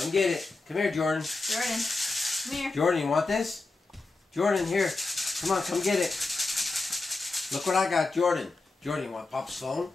Come get it. Come here, Jordan. Jordan, come here. Jordan, you want this? Jordan, here. Come on, come get it. Look what I got, Jordan. Jordan, you want Pop's phone?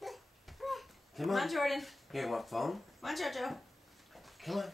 Come Come on. on, Jordan. Here, you want phone? Come on, Jojo. Come on.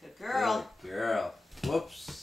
Good girl. Good girl. Whoops.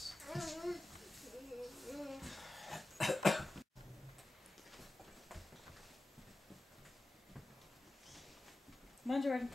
Come on, Jordan.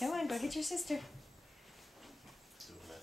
Come on, go get your sister.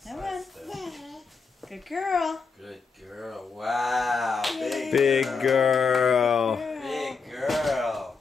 Come on. Good girl. Good girl. Wow. Big, Big girl. Big girl.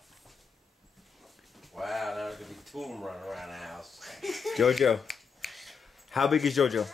Wow, now there's gonna be two of them running around the house. Jojo. How big is Jojo?